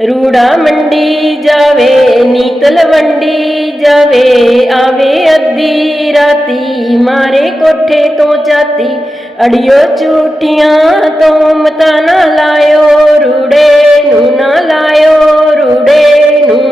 ਰੂੜਾ ਮੰਡੀ ਜਾਵੇ, ਨੀਤਲ ਵੰਡੀ ਜਾਵੇ, ਆਵੇ ਅੱਧੀ ਰਾਤੀ, ਮਾਰੇ ਕੋਠੇ ਤੋਂ ਜਾਤੀ ਅੜਿਓ ਝੂਠੀਆਂ ਤੋਂ ਮਤਾ ਨਾ ਲਾਇਓ, ਰੂੜੇ ਨੂੰ ਨਾ ਲਾਇਓ, ਰੂੜੇ ਨੂੰ,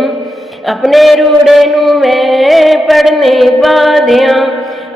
ਆਪਣੇ ਰੂੜੇ ਨੂੰ ਮੈਂ ਪੜਨੇ ਪਾ ਦਿਆਂ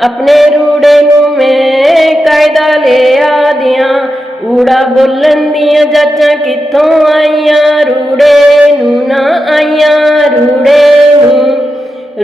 ਆਪਣੇ ਰੂੜੇ ਨੂੰ ਮੈਂ ਕਾਇਦਾ ਲਿਆ ਦਿਆਂ, ਊੜਾ ਬੋਲਣ ਦੀਆਂ ਜਾਚਾਂ ਕਿੱਥੋਂ ਆਈਆਂ? ਰੂੜੇ ਨੂੰ ਨਾ ਆਈਆਂ, ਰੂੜੇ ਨੂੰ।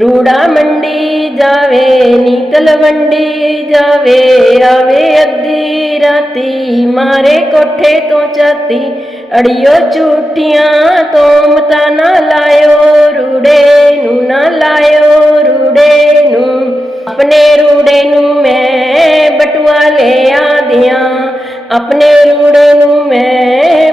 ਰੂੜਾ ਮੰਡੀ ਜਾਵੇ, ਨੀਤਲ ਵੰਡੀ ਜਾਵੇ, ਆਵੇ ਅੱਧੀ ਰਾਤੀ। ਮਾਰੇ ਕੋਠੇ ਤੋਂ ਚਾਤੀ, ਅੜਿਓ ਝੂਠੀਆਂ ਤੋਂ ਮਤਾ ਨਾ ਲਾਇਓ। ਰੂੜੇ ਨੂੰ ਨਾ ਲਾਇਓ, ਰੂੜੇ ਨੂੰ। ਆਪਣੇ ਰੂੜੇ ਨੂੰ ਮੈਂ ਬਟੂਆ ਲਿਆ ਦਿਆਂ। ਆਪਣੇ ਰੂੜੇ ਨੂੰ ਮੈਂ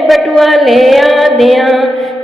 ਬਟੂਆ ਲਿਆ ਦਿਆਂ।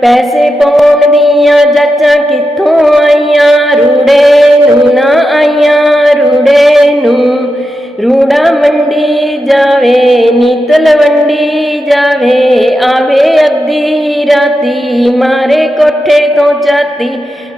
ਪੈਸੇ ਪਾਉਣ ਦੀਆਂ ਜਾਚਾਂ ਕਿੱਥੋਂ ਆਈਆਂ? ਰੂੜੇ ਨੂੰ ਨਾ ਆਈਆਂ, ਰੂੜੇ ਨੂੰ। ਰੂੜਾ ਮੰਡੀ ਜਾਵੇ, ਨੀਤਲ ਵੰਡੀ ਜਾਵੇ। ਆਵੇ ਅੱਧੀ ਰਾਤੀ, ਮਾਰੇ ਕੋਠੇ ਤੋਂ ਚਾਤੀ।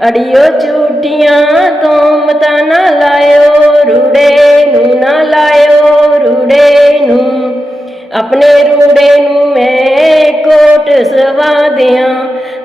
ਅੜਿਓ ਝੂਠੀਆਂ ਤੋਂ ਮਤਾ ਨਾ ਲਾਇਓ, ਰੂੜੇ ਨੂੰ ਨਾ ਲਾਇਓ, ਰੂੜੇ ਨੂੰ। ਆਪਣੇ ਰੂੜੇ ਨੂੰ ਮੈਂ ਕੋਟ ਸਵਾ ਦਿਆਂ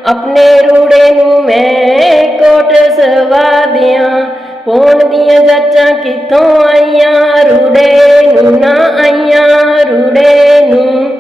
ਆਪਣੇ ਰੂੜੇ ਨੂੰ ਮੈਂ ਕੋਟ ਸਵਾ ਦਿਆਂ ਪੌਣ ਦੀਆਂ ਜਾਚਾਂ ਕਿੱਥੋਂ ਆਈਆਂ, ਰੂੜੇ ਨੂੰ ਨਾ ਆਈਆਂ, ਰੂੜੇ ਨੂੰ।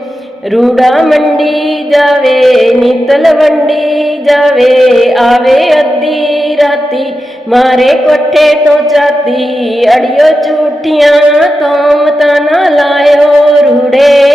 ਰੂੜਾ ਮੰਡੀ ਜਾਵੇ, ਨਿਤਲ ਵੰਡੀ ਜਾਵੇ, ਆਵੇ ਅੱਧੀ ਰਾਤੀ। ਮਾਰੇ ਕੋਠੇ ਤੋਂ ਚਾਤੀ, ਅੜਿਓ ਝੂਠੀਆਂ ਤੋਂ ਮਤਾ ਨਾ ਲਾਇਓ ਰੂੜੇ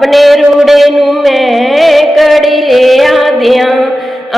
ਆਪਣੇ ਰੂੜੇ ਨੂੰ ਮੈਂ ਕੜੀ ਲਿਆ ਦਿਆਂ।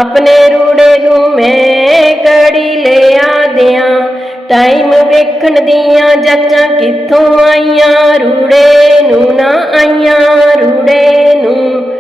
ਆਪਣੇ ਰੂੜੇ ਨੂੰ ਮੈਂ ਕੜੀ ਲਿਆ ਦਿਆਂ। ਟਾਈਮ ਵੇਖਣ ਦੀਆਂ ਜਾਚਾਂ ਕਿੱਥੋਂ ਆਈਆਂ? ਰੂੜੇ ਨੂੰ ਨਾ ਆਈਆਂ, ਰੂੜੇ ਨੂੰ।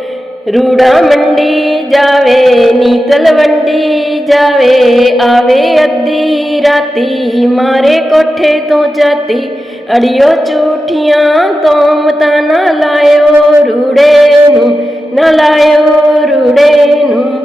ਰੂੜਾ ਮੰਡੀ ਜਾਵੇ, ਨੀਤਲ ਵੰਡੀ ਜਾਵੇ। ਆਵੇ ਅੱਧੀ ਰਾਤੀ, ਮਾਰੇ ਕੋਠੇ ਤੋਂ ਜਾਤੀ। ਅੜਿਓ ਝੂਠੀਆਂ ਤੋਂ ਤਾਂ ਨਾ ਲਾਇਓ ਰੂੜੇ ਨੂੰ ਨਾ ਲਾਇਓ ਰੂੜੇ ਨੂੰ।